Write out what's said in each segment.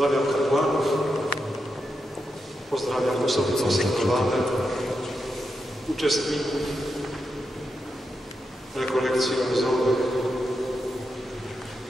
Pozdrawiam kapłanów, pozdrawiam osoby konsekrowane, uczestników rekolekcji obozowych,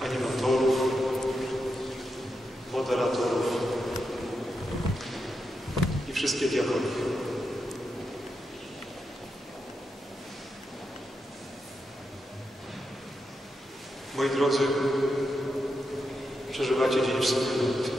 animatorów, moderatorów i wszystkie diakonie. Moi drodzy, przeżywacie Dzień Wspólnoty.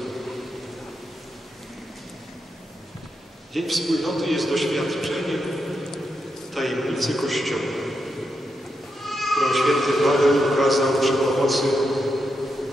Dzień Wspólnoty jest doświadczeniem tajemnicy Kościoła, którą święty Paweł ukazał przy pomocy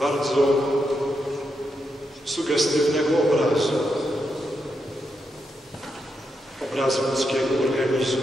bardzo sugestywnego obrazu. Obrazu ludzkiego organizmu.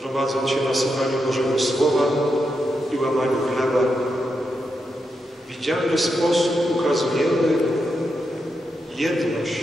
Prowadząc się na słuchaniu Bożego Słowa i łamaniu chleba, w widzialny sposób ukazujemy jedność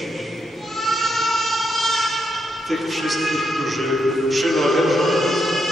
tych wszystkich, którzy przynależą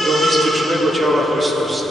do mistycznego ciała Chrystusa,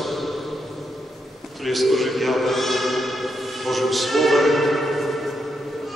który jest ożywiany Bożym Słowem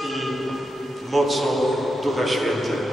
i mocą Ducha Świętego.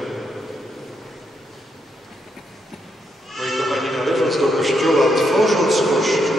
Moi kochani, należąc do Kościoła, tworząc Kościół,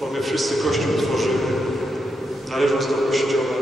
bo my wszyscy Kościół tworzymy, należąc do Kościoła,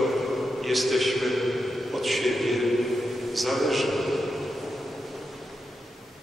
jesteśmy od siebie zależni.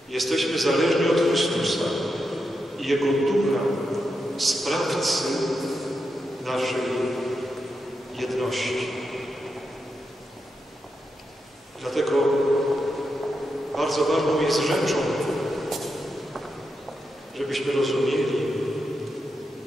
Jesteśmy zależni od Chrystusa i Jego Ducha, sprawcy naszej jedności. Dlatego bardzo ważną jest rzeczą, żebyśmy rozumieli,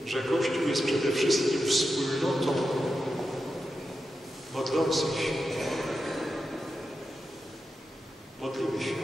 że Kościół jest przede wszystkim wspólnotą modlących się. Modlimy się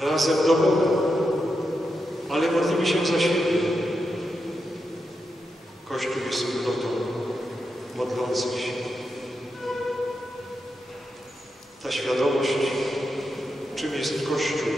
razem do Boga, ale modlimy się za siebie. Kościół jest wspólnotą modlących się. Ta świadomość, czym jest Kościół,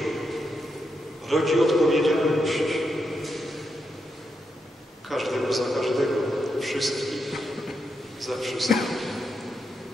rodzi odpowiedzialność każdego za każdego, wszystkich za wszystkich.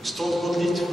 Stąd modlitwa.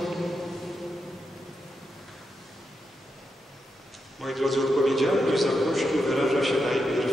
Moi drodzy, odpowiedzialność za Kościół wyraża się najpierw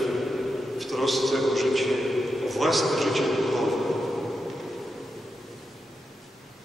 w trosce o życie, o własne życie duchowe.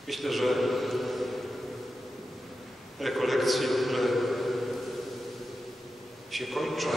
Myślę, że rekolekcje, które się kończą,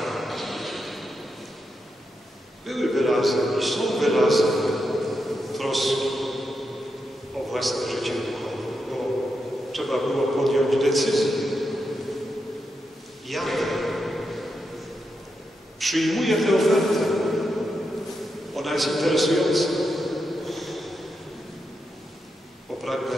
były wyrazem i są wyrazem troski własne życie duchowe, bo trzeba było podjąć decyzję. Ja przyjmuję tę ofertę. Ona jest interesująca. Bo pragnę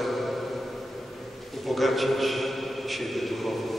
ubogacić siebie duchowo.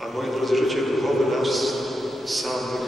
A moi drodzy, życie duchowe nas samych,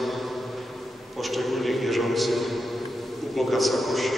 poszczególnych wierzących, ubogaca Kościół.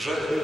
Grzechy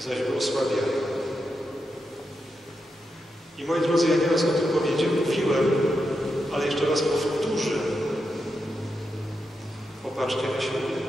zaś go osłabiają. I moi drodzy, ja nieraz o tym powiedziałem, mówiłem, ale jeszcze raz powtórzę. Popatrzcie na siebie.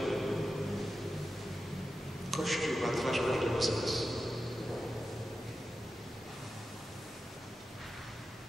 Kościół ma twarz każdego z nas.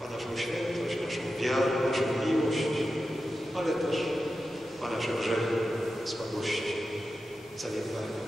Ma naszą świętość, naszą wiarę, naszą miłość, ale też ma nasze grzechy, słabości, zaniedbania.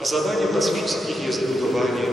A zadaniem nas wszystkich jest budowanie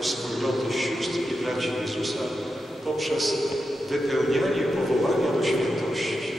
wspólnoty sióstr i braci Jezusa poprzez wypełnianie powołania do świętości,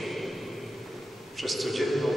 przez codzienną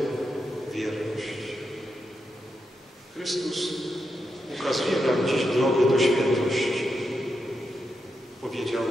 wierność. Chrystus ukazuje nam dziś drogę do świętości. Powiedział,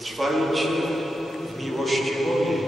trwajcie w miłości mojej,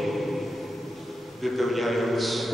wypełniając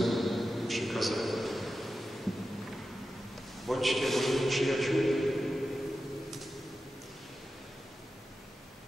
Bądźcie moimi przyjaciółmi.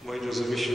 Moi drodzy, myślę,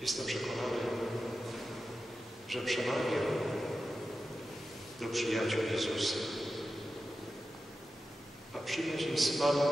jestem przekonany, że przemawia do przyjaciół Jezusa. A przyjaźń z Panem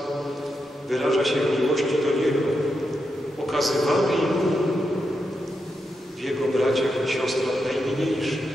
wyraża się w miłości do Niego, okazywanej Mu w Jego braci i siostrach najmniejszych,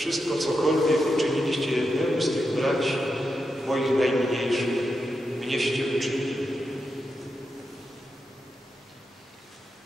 wszystko, cokolwiek uczyniliście jednemu z tych braci, moich najmniejszych, mnieście uczynili.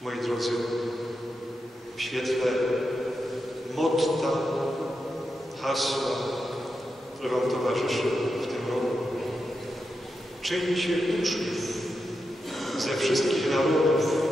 Moi drodzy, w świetle motta, hasła, które Wam towarzyszy w tym roku, czyńcie uczniów ze wszystkich narodów.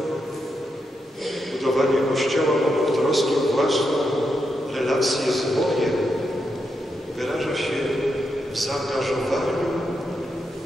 Budowanie Kościoła obok troski o własną relację z Bogiem wyraża się w zaangażowaniu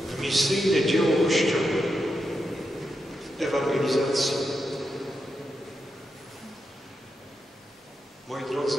w misyjne dzieło Kościoła, w ewangelizacji. Moi drodzy,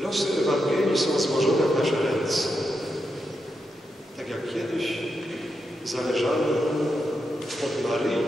losy Ewangelii są złożone w nasze ręce. Tak jak kiedyś zależały od Maryi,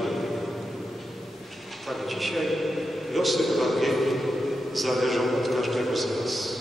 tak dzisiaj losy Ewangelii zależą od każdego z nas.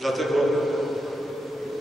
Dlatego,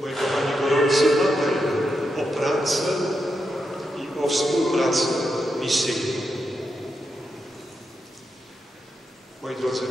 moi kochani, gorący apel o pracę i o współpracę misyjną. Moi drodzy,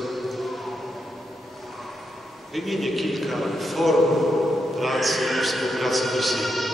wymienię kilka form pracy i współpracy misyjnej.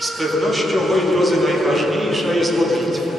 Z pewnością, moi drodzy, najważniejsza jest modlitwa.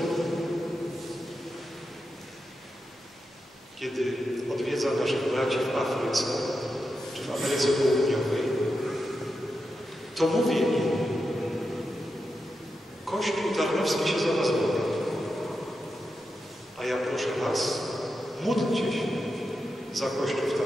Kiedy odwiedza naszych braci w Afryce czy w Ameryce Południowej, to mówię im, Kościół Tarnowski się za Was modli. A ja proszę Was, módlcie się za Kościół w.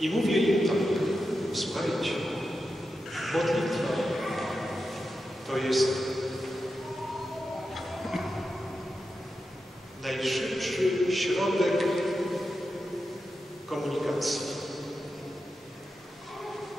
I mówię im tak, słuchajcie, modlitwa to jest najszybszy środek komunikacji.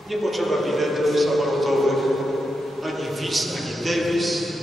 Nie potrzeba biletów samolotowych, ani wiz, ani dewiz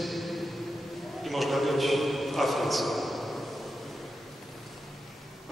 można być w Afryce,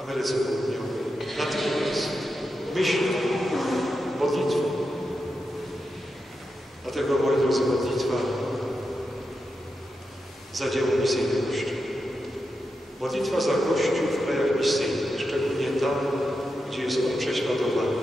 Ameryce Południowej. Natychmiast myślą, modlitwą. Dlatego, moi drodzy, modlitwa za dzieło misyjne. Modlitwa za Kościół w krajach misyjnych, szczególnie tam, gdzie jest on prześladowany.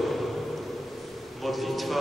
Modlitwa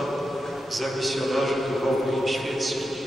za misjonarzy duchowych i świeckich